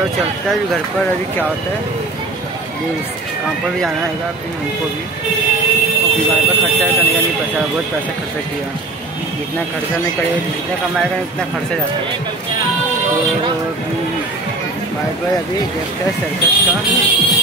चलो चलते हैं घर पर, अभी क्या होता है? काम पर भी जाना है फिर हमको भी। और बीमार पर खर्चा करने का नहीं पता, बहुत पैसा खर्चा किया। जितना खर्चा नहीं करेगा जितना कमाएगा उतना खर्चा जाता है। तो भाई भाई अभी देखते हैं सरकस का।